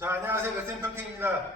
자, 안녕하세요. 레슨 평택입니다.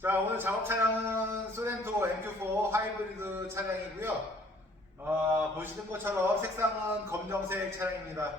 자, 오늘 작업 차량은 소렌토 MQ4 하이브리드 차량이고요. 어, 보시는 것처럼 색상은 검정색 차량입니다.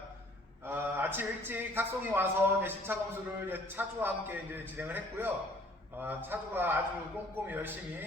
어, 아침 일찍 탁송이 와서 이제 신차 검수를 차주와 함께 이제 진행을 했고요. 어, 차주가 아주 꼼꼼히 열심히,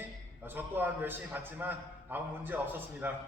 어, 저 또한 열심히 봤지만 아무 문제 없었습니다.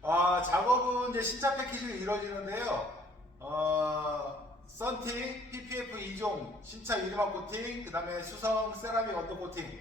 아, 작업은 이제 신차 패키지로 이루어지는데요. 어, 썬팅, PPF 2종, 신차 유리막 코팅, 그 다음에 수성 세라믹 언더 코팅,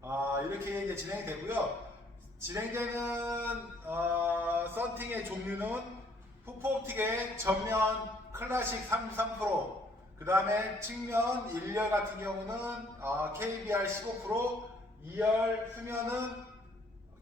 아, 이렇게 이제 진행이 되고요. 진행되는 어, 썬팅의 종류는 후포옵틱의 전면 클래식 33%, 그 다음에 측면 1열 같은 경우는 어, KBR 15%, 2열 후면은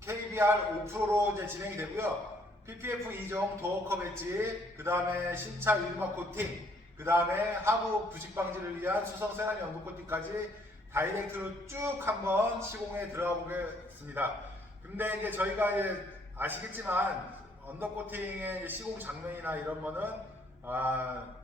KBR 5%로 이제 진행이 되고요. PPF 2종 도어 커베지, 그 다음에 신차 유리막 코팅, 그 다음에 하부 부식 방지를 위한 수성 세라믹 연구 코팅까지 다이렉트로 쭉 한번 시공에 들어가 보겠습니다. 근데 이제 저희가 이제 아시겠지만 언더 코팅의 이제 시공 장면이나 이런 거는 아,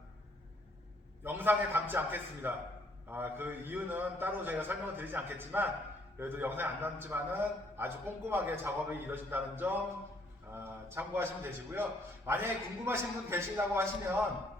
영상에 담지 않겠습니다. 아, 그 이유는 따로 저희가 설명을 드리지 않겠지만 그래도 영상에 안 담지만은 아주 꼼꼼하게 작업이 이루어진다는 점 아, 참고하시면 되시고요. 만약에 궁금하신 분 계시다고 하시면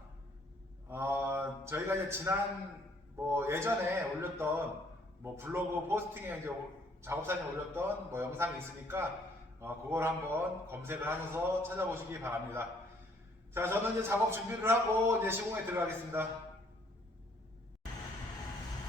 어, 저희가 이제 지난 뭐 예전에 올렸던 뭐 블로그 포스팅에 이제 오- 작업 사진 올렸던 뭐 영상이 있으니까 어, 그걸 한번 검색을 하셔서 찾아보시기 바랍니다. 자, 저는 이제 작업 준비를 하고 이제 시공에 들어가겠습니다.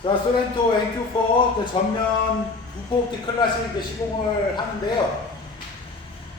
자, 소렌토 NQ4 이제 전면 후포옵틱 클래식 이제 시공을 하는데요.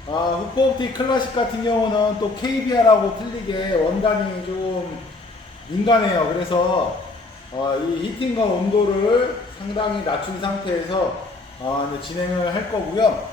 아, 후포옵틱 클래식 같은 경우는 또 KBR하고 틀리게 원단이 좀 민감해요. 그래서 어, 이 히팅과 온도를 상당히 낮춘 상태에서 어, 진행을 할 거고요.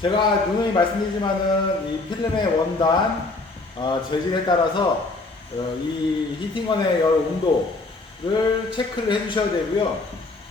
제가 누누이 말씀드리지만은 이 필름의 원단 어, 재질에 따라서 어, 이 히팅건의 열 온도를 체크를 해주셔야 되고요.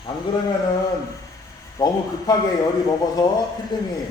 안 그러면은 너무 급하게 열이 먹어서 필름이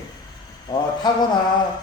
어, 타거나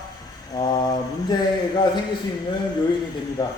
어, 문제가 생길 수 있는 요인이 됩니다.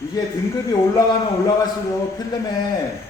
이게 등급이 올라가면 올라갈수록 필름의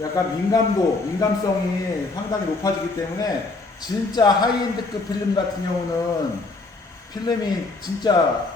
약간 민감도, 민감성이 상당히 높아지기 때문에 진짜 하이엔드급 필름 같은 경우는 필름이 진짜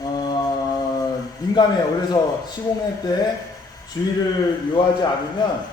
어, 민감해요. 그래서 시공할 때 주의를 요하지 않으면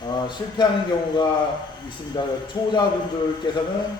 어, 실패하는 경우가 있습니다. 초보자분들께서는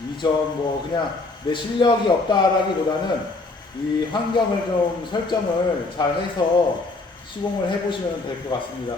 이 점 뭐 그냥 내 실력이 없다라기보다는 이 환경을 좀 설정을 잘 해서 시공을 해보시면 될 것 같습니다.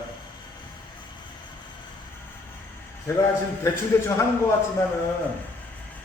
제가 지금 대충대충 하는 것 같지만은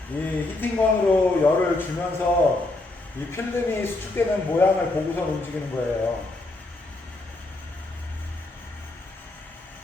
이 히팅건으로 열을 주면서 이 필름이 수축되는 모양을 보고서 움직이는 거예요.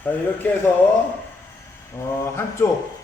자, 이렇게 해서 어, 한쪽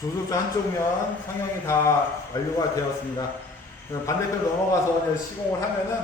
조수조 한쪽 면 성형이 다 완료가 되었습니다. 반대편 넘어가서 시공을 하면은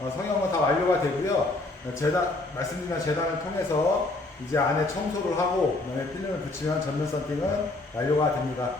어, 성형은 다 완료가 되고요. 어, 재단 말씀드린 재단을 통해서 이제 안에 청소를 하고 그다음에 필름을 붙이면 전면 썬팅은 완료가 됩니다.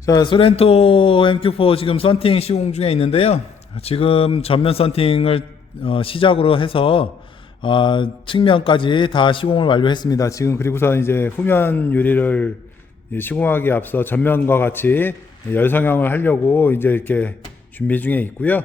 자, 소렌토 MQ4 지금 썬팅 시공 중에 있는데요. 지금 전면 썬팅을 어, 시작으로 해서 아, 측면까지 다 시공을 완료했습니다. 지금 그리고서 이제 후면 유리를 이 시공하기 앞서 전면과 같이 열 성형을 하려고 이제 이렇게 준비 중에 있고요.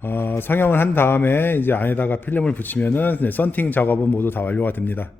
어, 성형을 한 다음에 이제 안에다가 필름을 붙이면은 썬팅 작업은 모두 다 완료가 됩니다.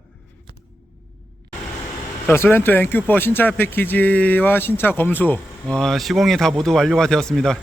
자, 소렌토 NQ4 신차 패키지와 신차 검수 어, 시공이 다 모두 완료가 되었습니다.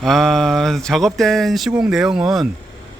아, 작업된 시공 내용은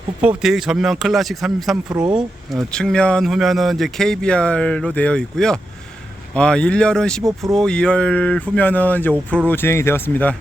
후포옵틱 전면 클래식 33%, 어, 측면 후면은 이제 KBR로 되어 있고요. 아, 1열은 15%, 2열 후면은 이제 5%로 진행이 되었습니다.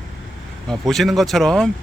아, 보시는 것처럼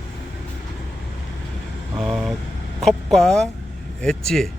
어, 컵과 엣지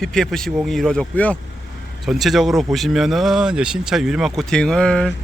PPF 시공이 이루어졌고요. 전체적으로 보시면은 이제 신차 유리막 코팅을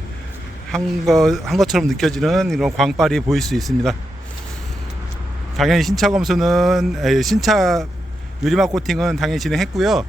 한, 거, 한 것처럼 느껴지는 이런 광빨이 보일 수 있습니다. 당연히 신차 검수는 에, 신차 유리막 코팅은 당연히 진행했고요.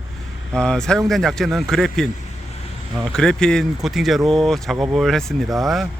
아, 사용된 약재는 그래핀 어, 그래핀 코팅제로 작업을 했습니다.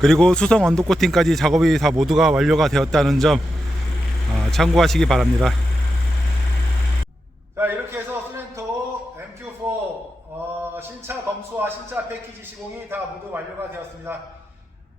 그리고 수성 언더 코팅까지 작업이 다 모두가 완료가 되었다는 점 아, 참고하시기 바랍니다. 자 이렇게 해서 소렌토 MQ4 어, 신차 검수와 신차 패키지 시공이 다 모두 완료가 되었습니다.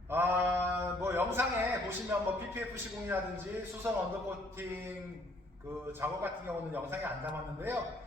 아, 뭐 영상에 보시면 뭐 PPF 시공이라든지 수성 언더 코팅 그 작업 같은 경우는 영상에 안 담았는데요.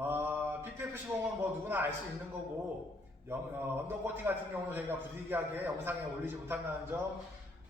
어, PPF 시공은 뭐 누구나 알 수 있는 거고 영- 어, 언더 코팅 같은 경우는 저희가 부득이하게 영상에 올리지 못한다는 점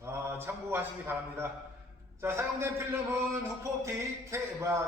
어, 참고하시기 바랍니다. 자 사용된 필름은 후포옵틱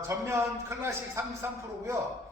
전면 클래식 33%고요.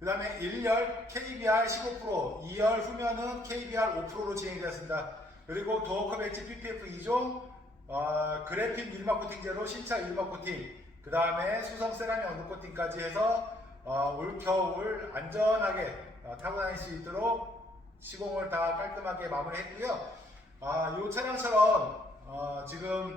그 다음에 1열 KBR 15%, 2열 후면은 KBR 5%로 진행이 되었습니다. 그리고 도어컵 엣지 PPF 2종, 어, 그래핀 일막 코팅제로 신차 일막 코팅, 그 다음에 수성 세라믹 언더 코팅까지 해서 어, 올 겨울 안전하게 어, 타고 다닐 수 있도록 시공을 다 깔끔하게 마무리했고요. 아, 이 차량처럼 어, 지금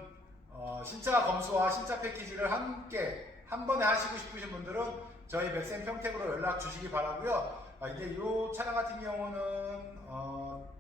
어, 신차 검수와 신차 패키지를 함께 한 번에 하시고 싶으신 분들은 저희 맥센 평택으로 연락 주시기 바라고요. 아, 이제 이 차량 같은 경우는 어,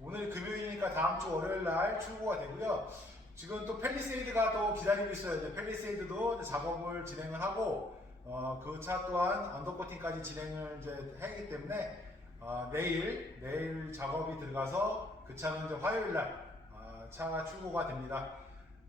오늘 금요일이니까 다음 주 월요일 날 출고가 되고요. 지금 또 펠리세이드가 또 기다리고 있어요. 이제 펠리세이드도 작업을 진행을 하고 어, 그 차 또한 언더코팅까지 진행을 이제 하기 때문에 어, 내일 내일 작업이 들어가서 그 차는 이제 화요일 날 아, 차가 출고가 됩니다.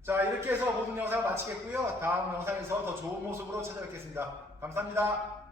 자 이렇게 해서 모든 영상 마치겠고요. 다음 영상에서 더 좋은 모습으로 찾아뵙겠습니다. 감사합니다.